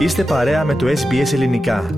Είστε παρέα με το SBS Ελληνικά.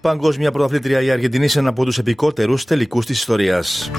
Παγκόσμια πρωταθλήτρια η Αργεντινή σε ένα από τους επικότερους τελικούς της ιστορίας.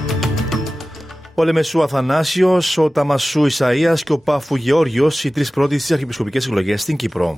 Ο Λεμεσού Αθανάσιος, ο Ταμασού Ισαία και ο Πάφου Γεώργιος, οι τρεις πρώτοι στις αρχιεπισκοπικές εκλογές στην Κύπρο.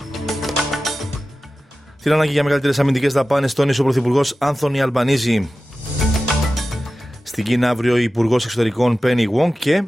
Την ανάγκη για μεγαλύτερες αμυντικές δαπάνες τόνισε ο Πρωθυπουργός Άνθονι Αλμπανίζη. Στην Κίνα αύριο ο Υπουργός Εξωτερικών Πένι Γουόγκ και.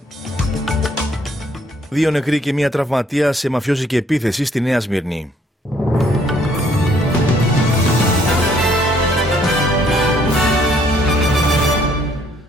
Δύο νεκροί και μία τραυματία σε μαφιόζικη επίθεση στη Νέα Σμύρνη.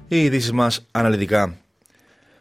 Οι ειδήσεις μας αναλυτικά.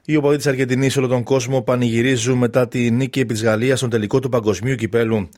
Οι οπαδοί της Αργεντινής όλο τον κόσμο πανηγυρίζουν μετά τη νίκη επί της Γαλλίας στον τελικό του παγκοσμίου κυπέλου.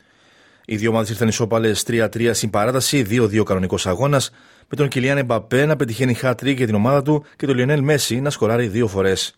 Οι δύο ομάδες ήρθαν ισόπαλες 3-3 στην παράταση, 2-2 κανονικός αγώνας, με τον Κιλιάν Εμπαπέ να πετυχαίνει χάτρι για την ομάδα του και τον Λιονέλ Μέση να σκοράρει δύο φορές.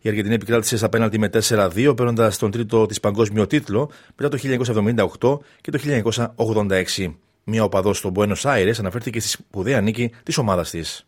Η Αργεντινή επικράτησε στα πέναλτι με 4-2, παίρνοντας τον τρίτο της παγκόσμιο τίτλο μετά το 1978 και το 1986. Μία οπαδός στο Buenos Aires αναφέρθηκε στη σπουδαία νίκη της ομάδας της.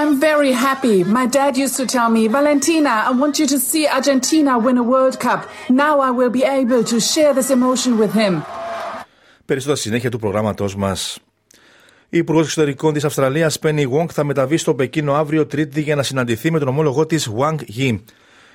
I'm very happy. My dad used to tell me, Valentina, I want you to see Argentina win a World Cup. Now I will be able to share this emotion with him. Περισσότερα συνέχεια του προγράμματός μας. Η Υπουργός Εξωτερικών της Αυστραλίας, Penny Wong, θα μεταβεί στο Πεκίνο αύριο Τρίτη για να συναντηθεί με τον ομόλογό της Wang Yi.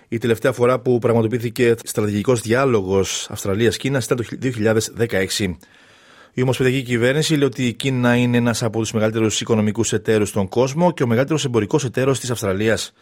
Η τελευταία φορά που πραγματοποιήθηκε στρατηγικός διάλογος Αυστραλία-Κίνα ήταν το 2016. Η Ομοσπονδιακή Κυβέρνηση λέει ότι η Κίνα είναι ένας από τους μεγαλύτερους οικονομικούς εταίρους στον κόσμο και ο μεγαλύτερος εμπορικός εταίρος της Αυστραλίας.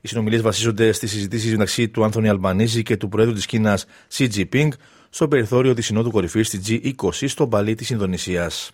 Οι συνομιλίες βασίζονται στις συζητήσεις μεταξύ του Άνθονι Αλμπανίζη και του Προέδρου της Κίνας, Xi Jinping, στο περιθώριο της Συνόδου Κορυφής της G20 στο Μπαλί της Ινδονησίας.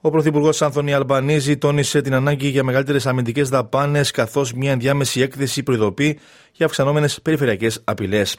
Ο Πρωθυπουργός Άνθονι Αλμπανίζη τόνισε την ανάγκη για μεγαλύτερες αμυντικές δαπάνες, καθώς μια ενδιάμεση έκθεση προειδοποιεί για αυξανόμενες περιφερειακές απειλές.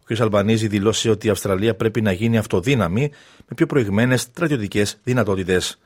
Ο κ. Αλμπανίζη δηλώσε ότι η Αυστραλία πρέπει να γίνει αυτοδύναμη με πιο προηγμένες στρατιωτικές δυνατότητες.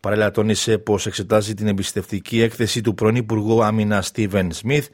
Παράλληλα, τόνισε πως εξετάζει την εμπιστευτική έκθεση του πρώην Υπουργού Άμυνα Στίβεν Σμιθ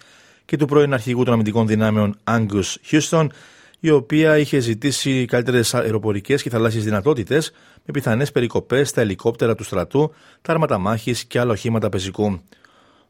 και του πρώην Αρχηγού των Αμυντικών Δυνάμεων Άγγου Χιούστον, η οποία είχε ζητήσει καλύτερες αεροπορικές και θαλάσσιες δυνατότητες με πιθανές περικοπές στα ελικόπτερα του στρατού, τα άρματα μάχης και άλλα οχήματα πεζικού.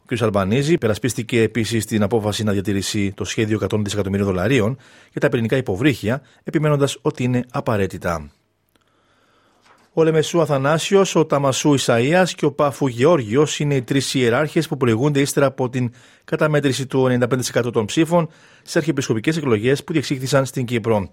Ο κ. Αλμπανίζη περασπίστηκε επίσης την απόφαση να διατηρήσει το σχέδιο 100 δισεκατομμυρίων δολαρίων για τα πυρηνικά υποβρύχια, επιμένοντας ότι είναι απαραίτητα. Ο Λεμεσού Αθανάσιος, ο Ταμασού Ισαία και ο Πάφου Γεώργιος είναι οι τρεις ιεράρχες που προηγούνται ύστερα από την καταμέτρηση του 95% των ψήφων στις αρχιεπισκοπικές εκλογές που διεξήχθησαν στην Κύπρο.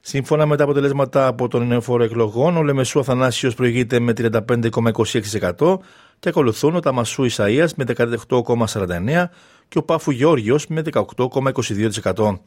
Σύμφωνα με τα αποτελέσματα από τον νεοφόρο εκλογών, ο Λεμεσού Αθανάσιος προηγείται με 35,26% και ακολουθούν ο Ταμασού Ισαΐας με 18,49% και ο Πάφου Γεώργιος με 18,22%.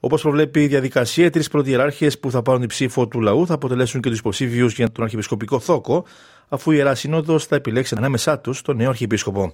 Όπως προβλέπει η διαδικασία, οι τρεις πρώτοι ιεράρχες που θα πάρουν την ψήφο του λαού θα αποτελέσουν και τους υποψήφιους για τον Αρχιεπισκοπικό Θώκο, αφού η Ιερά Σύνοδος θα επιλέξει ανάμεσά τους τον νέο Αρχιεπίσκοπο.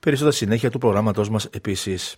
Περισσότερα συνέχεια του προγράμματός μας επίσης.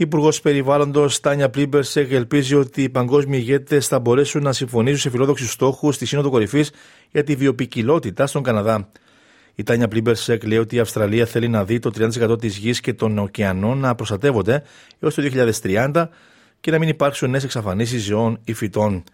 Η Υπουργός Περιβάλλοντος Τάνια Πλίμπερσεκ ελπίζει ότι οι παγκόσμιοι ηγέτες θα μπορέσουν να συμφωνήσουν σε φιλόδοξους στόχους στη Σύνοδο Κορυφής για τη βιοπικιλότητα στον Καναδά. Η Τάνια Πλίμπερσεκ λέει ότι η Αυστραλία θέλει να δει το 30% της γης και των ωκεανών να προστατεύονται έως το 2030 και να μην υπάρξουν νέες εξαφανίσεις ζώων ή φυτών.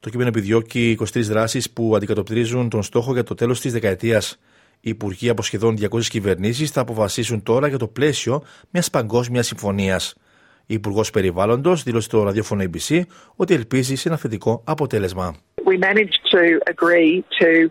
Το κείμενο επιδιώκει 23 δράσεις που αντικατοπτρίζουν τον στόχο για το τέλος της δεκαετίας. Οι υπουργοί από σχεδόν 200 κυβερνήσεις θα αποφασίσουν τώρα για το πλαίσιο μιας παγκόσμιας συμφωνίας. Η Υπουργός Περιβάλλοντος δήλωσε στο ραδιόφωνο ABC ότι ελπίζει σε ένα θετικό αποτέλεσμα. We managed to agree to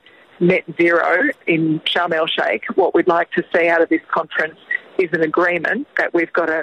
net zero in Sharm el Sheikh. What we'd like to see out of this conference is an agreement that we've got to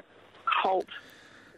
halt.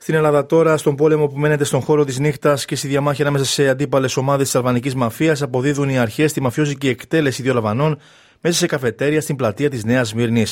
Στην Ελλάδα τώρα, στον πόλεμο που μένεται στον χώρο της νύχτας και στη διαμάχη ανάμεσα σε αντίπαλες ομάδες της αλβανικής μαφίας, αποδίδουν οι αρχές τη μαφιόζικη εκτέλεση δύο Λαβανών μέσα σε καφετέρια στην πλατεία της Νέας Μύρνη.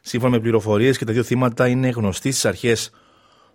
Σύμφωνα με πληροφορίες και τα δύο θύματα είναι γνωστοί στις αρχές.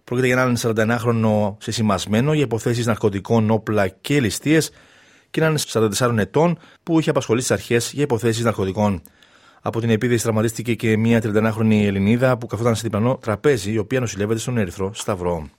Πρόκειται για έναν 41χρονο σεσημασμένο για υποθέσεις ναρκωτικών, όπλα και ληστείες και έναν 44 ετών που είχε απασχολήσει τις αρχές για υποθέσεις ναρκωτικών. Από την επίδεση τραυματίστηκε και μια 31χρονη Ελληνίδα που καθόταν σε διπλανό τραπέζι, η οποία νοσηλεύεται στον Ερυθρό Σταυρό.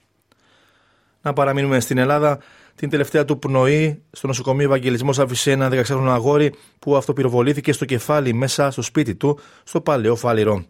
Να παραμείνουμε στην Ελλάδα. Την τελευταία του πνοή στο νοσοκομείο Ευαγγελισμός άφησε ένα 16χρονο αγόρι που αυτοπυροβολήθηκε στο κεφάλι μέσα στο σπίτι του, στο παλαιό Φάληρο.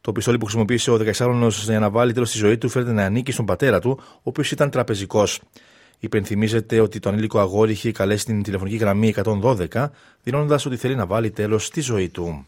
Το πιστόλι που χρησιμοποίησε ο 16χρονο για να βάλει τέλος στη ζωή του φέρεται να ανήκει στον πατέρα του, ο οποίος ήταν τραπεζικός. Υπενθυμίζεται ότι το ανήλικο αγόρι είχε καλέσει την τηλεφωνική γραμμή 112, δηλώνοντας ότι θέλει να βάλει τέλος στη ζωή του.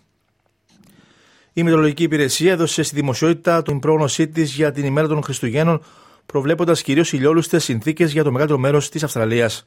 Η Μητρολογική Υπηρεσία έδωσε στη δημοσιότητα την πρόγνωσή της για την ημέρα των Χριστουγέννων, προβλέποντας κυρίως ηλιόλουστες συνθήκες για το μεγαλύτερο μέρος της Αυστραλίας.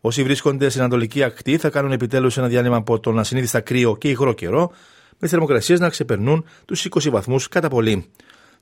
Όσοι βρίσκονται στην Ανατολική Ακτή θα κάνουν επιτέλους ένα διάλειμμα από τον ασυνείδηστα κρύο και υγρό καιρό, με τι θερμοκρασίες να ξεπερνούν τους 20 βαθμούς κατά πολύ.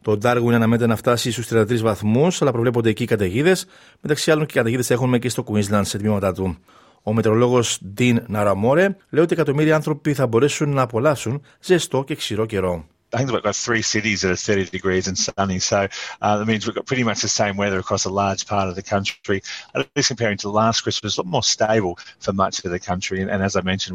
Το Darwin αναμένεται να φτάσει στου 33 βαθμού, αλλά προβλέπονται εκεί καταιγίδε. Μεταξύ άλλων και καταιγίδε έχουμε και στο Queensland σε τμήματά του. Ο μετρολόγο Dean Naramore λέει ότι εκατομμύρια άνθρωποι θα μπορέσουν να απολαύσουν ζεστό και ξηρό καιρό. I think we've got three cities that are 30 degrees and sunny, so uh, that means we've got pretty much the same weather across a large part of the country. At least comparing to last Christmas, a lot more stable for much of the country. And, and as I mentioned,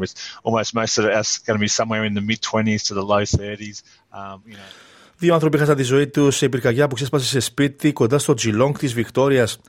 with almost most of us going to be somewhere in the mid 20s to the low 30s. Um, you know. Δύο άνθρωποι είχαν τη ζωή τους σε πυρκαγιά που ξέσπασε σε σπίτι κοντά στο Τζιλόγκ της Βικτόριας.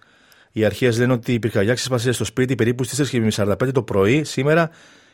Οι αρχές λένε ότι η πυρκαγιά ξέσπασε στο σπίτι περίπου στις 4.45 το πρωί σήμερα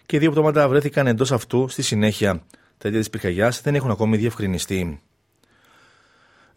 και δύο πτώματα βρέθηκαν εντός αυτού στη συνέχεια. Τα αίτια της πυρκαγιάς δεν έχουν ακόμη διευκρινιστεί.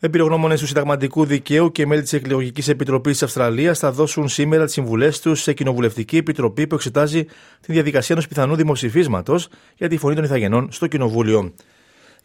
Εμπειρογνώμονες του Συνταγματικού Δικαίου και μέλη της Εκλογικής Επιτροπής της Αυστραλίας θα δώσουν σήμερα τις συμβουλές τους σε κοινοβουλευτική επιτροπή που εξετάζει τη διαδικασία ενός πιθανού δημοψηφίσματος για τη φωνή των Ιθαγενών στο Κοινοβούλιο.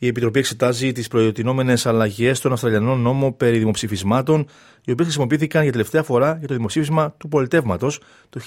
Η Επιτροπή εξετάζει τις προτινόμενε αλλαγές στον Αυστραλιανό νόμο περί δημοψηφισμάτων, οι οποίε χρησιμοποιήθηκαν για τελευταία φορά για το δημοψήφισμα του πολιτεύματος το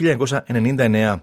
1999.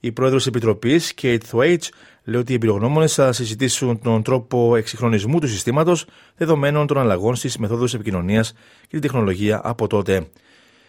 Η πρόεδρος της Επιτροπής, Kate Thwaite, λέει ότι οι εμπειρογνώμονες θα συζητήσουν τον τρόπο εξυγχρονισμού του συστήματος δεδομένων των αλλαγών στις μεθόδους επικοινωνίας και την τεχνολογία από τότε.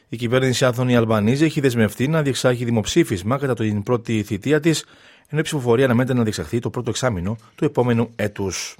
Η κυβέρνηση Άθωνη Αλμπανίζη έχει δεσμευτεί να διεξάγει δημοψήφισμα κατά την πρώτη θητεία της, ενώ η ψηφοφορία αναμένεται να διεξαχθεί το πρώτο εξάμεινο του επόμενου έτους.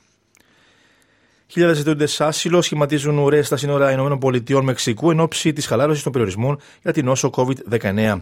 Χιλιάδες ζητούντε άσυλο σχηματίζουν ουρές στα σύνορα ΗΠΑ Μεξικού εν ώψη της χαλάρωσης των περιορισμών για την νόσο COVID-19.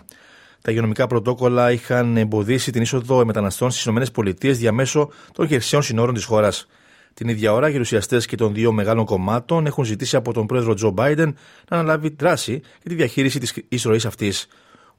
Τα υγειονομικά πρωτόκολλα είχαν εμποδίσει την είσοδο μεταναστών στις ΗΠΑ διαμέσω των χερσαίων συνόρων της χώρας. Την ίδια ώρα, οι γερουσιαστές και των δύο μεγάλων κομμάτων έχουν ζητήσει από τον πρόεδρο Τζο Μπάιντεν να αναλάβει δράση για τη διαχείριση της εισρωής αυτής.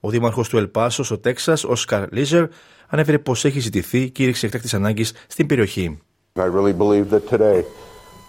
Ο δήμαρχο του Ελπάσο, ο Τέξα, ο Σκαρ Λίζερ, ανέφερε πω έχει ζητηθεί κήρυξη εκτάκτη ανάγκη στην περιοχή. I really believe that today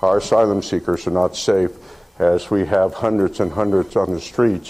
our asylum seekers are not safe as we have hundreds and hundreds on the streets,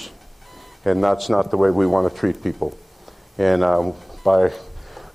and that's not the way we want to treat people. And um, by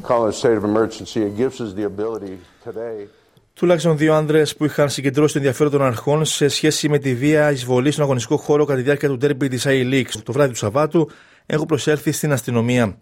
calling a state of emergency, it gives us the ability today. Τουλάχιστον δύο άνδρες που είχαν συγκεντρώσει το ενδιαφέρον των αρχών σε σχέση με τη βία εισβολής στον αγωνιστικό χώρο κατά τη διάρκεια του τέρμπι της A-League το βράδυ του Σαββάτου έχουν προσέλθει στην αστυνομία.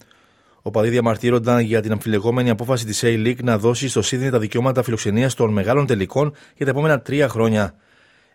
Ο παδί διαμαρτύρονταν για την αμφιλεγόμενη απόφαση της A-League να δώσει στο Σίδνey τα δικαιώματα φιλοξενίας των μεγάλων τελικών για τα επόμενα τρία χρόνια.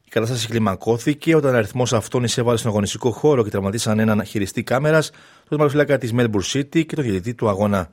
Η κατάσταση κλιμακώθηκε όταν ο αριθμός αυτών εισέβαλε στον αγωνιστικό χώρο και τραυματίσαν έναν χειριστή κάμερας, τον μαρφυλάκα της Melbourne City και τον διαιτητή του αγώνα.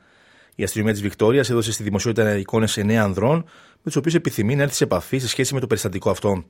Η αστυνομία της Βικτόριας έδωσε στη δημοσιότητα εικόνες εννέα ανδρών, με του οποίου επιθυμεί να έρθει σε επαφή σε σχέση με το περιστατικό αυτό.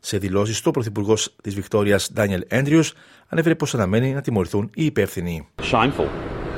Σε δηλώσει του, ο Πρωθυπουργό τη Βικτόρια, Ντάνιελ Έντριου, ανέφερε πω αναμένει να τιμωρηθούν οι υπεύθυνοι. Shameful,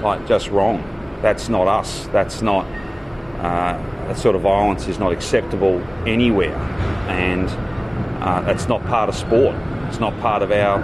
like just wrong. That's not us. That's not. Uh, that sort of violence is not acceptable anywhere, and uh, that's not part of sport. It's not part of our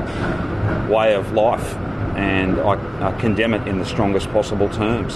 way of life, and I, I condemn it in the strongest possible terms.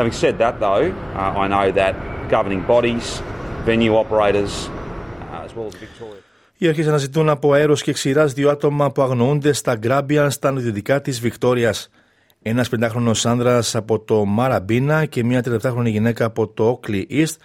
Having said that, though, uh, I know that governing bodies, venue operators, uh, as well as Victoria. Οι αρχές αναζητούν από αέρος και ξηράς δύο άτομα που αγνοούνται στα Γκράμπιαν στα νοτιοδυτικά της Βικτόριας. Ένας πεντάχρονος άνδρας από το Μαραμπίνα και μια 37χρονη γυναίκα από το Oakley East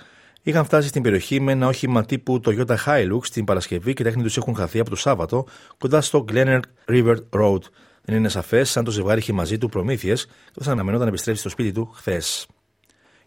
είχαν φτάσει στην περιοχή με ένα όχημα τύπου Toyota Hilux την Παρασκευή και τα έχνη τους έχουν χαθεί από το Σάββατο κοντά στο Glenelg River Road. Δεν είναι σαφές αν το ζευγάρι είχε μαζί του προμήθειες, καθώς αναμενόταν να επιστρέψει στο σπίτι του χθες.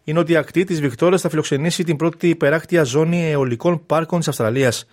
Η νότια ακτή της Βικτόρια θα φιλοξενήσει την πρώτη υπεράκτια ζώνη αιωλικών πάρκων της Αυστραλίας.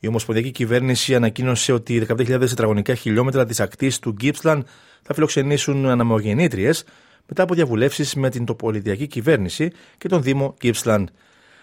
Η Ομοσπονδιακή Κυβέρνηση ανακοίνωσε ότι 15.000 τετραγωνικά χιλιόμετρα της ακτής του Γκίψλαν θα φιλοξενήσουν αναμογεννήτριες μετά από διαβουλεύσεις με την τοπολιτιακή κυβέρνηση και τον Δήμο Γκίψλαντ.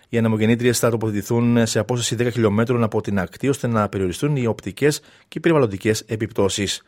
Οι αναμογεννήτριες θα τοποθετηθούν σε απόσταση 10 χιλιόμετρων από την ακτή ώστε να περιοριστούν οι οπτικές και περιβαλλοντικές επιπτώσεις.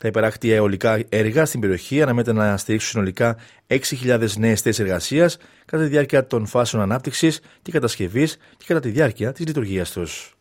Τα υπεράκτια αιωλικά έργα στην περιοχή αναμένεται να στηρίξουν συνολικά 6.000 νέες θέσεις εργασίας κατά τη διάρκεια των φάσεων ανάπτυξης και κατασκευής και κατά τη διάρκεια της λειτουργίας τους.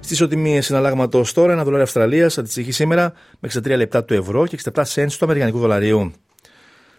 Στις οτιμίες συναλλάγματος τώρα, ένα δολάριο Αυστραλίας αντιστοιχεί σήμερα με 63 λεπτά του ευρώ και 67 cents του Αμερικανικού δολαρίου.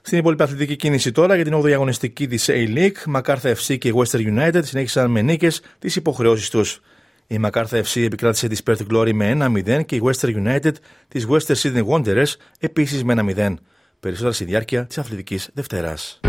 Στην υπόλοιπη αθλητική κίνηση τώρα για την 8η αγωνιστική της A-League, Μακάρθα FC και Western United συνέχισαν με νίκες τις υποχρεώσεις τους. Η Μακάρθα FC επικράτησε τη Perth Glory με 1-0 και η Western United της Western Sydney Wanderers επίσης με 1-0. Περισσότερα στη διάρκεια της αθλητικής Δευτέρας.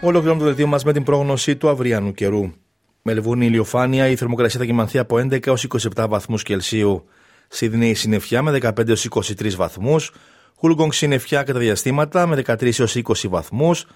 Ολοκληρώνουμε το δελτίο μας με την πρόγνωση του αυριανού καιρού. Μελβούνι ηλιοφάνεια, η θερμοκρασία θα κοιμανθεί από 11 έως 27 βαθμούς Κελσίου. Σίδνεϊ συννεφιά με 15 έως 23 βαθμούς. Χούλγκογκ συννεφιά κατά διαστήματα με 13 έως 20 βαθμούς.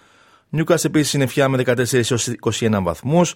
Νιούκα επίσης συννεφιά με 14 έως 21 βαθμούς.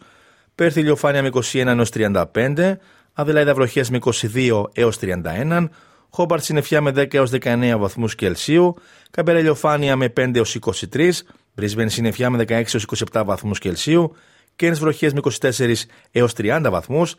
Πέρθη ηλιοφάνεια με 21 έως 35. Αδελάιδα βροχές με 22 έως 31. Χόμπαρτ συννεφιά με 10 έως 19 βαθμούς Κελσίου. Καμπέρα ηλιοφάνεια με 5 έως 23. Μπρίσμπεν συννεφιά με 16 έως 27 βαθμούς Κελσίου. Κέρνε βροχές με 24 έως 30 βαθμούς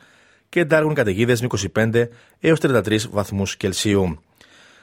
και Ντάργουν καταιγίδες με 25 έως 33 βαθμούς Κελσίου.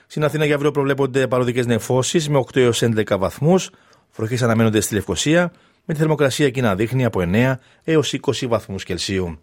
Στην Αθήνα για αύριο προβλέπονται παροδικές νεφώσεις με 8 έως 11 βαθμούς. Βροχές αναμένονται στη Λευκοσία, με τη θερμοκρασία εκεί να δείχνει από 9 έως 20 βαθμούς Κελσίου.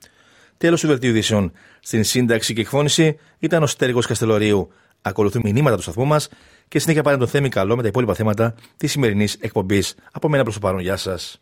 Τέλος του δελτίου ειδήσεων. Στην σύνταξη και εκφώνηση ήταν ο Στέργο Καστελωρίου. Ακολουθούν μηνύματα του σταθμού μας και συνέχεια πάνε το θέμη καλό με τα υπόλοιπα θέματα της σημερινής εκπομπής. Από μένα προς το παρόν, γεια σας.